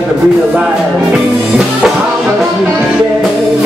never realized how much we shared.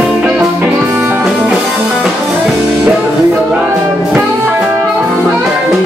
Never realized how much I.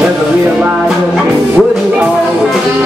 Never realized wouldn't always be.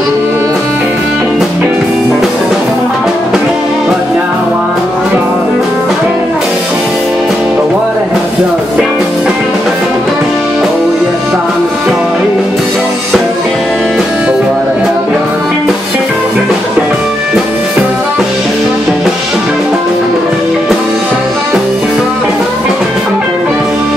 But now I'm sorry for what I have done.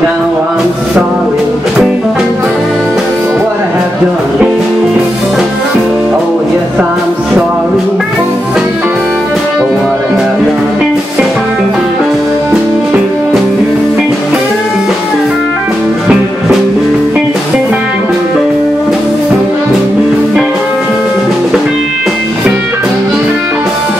Bravo.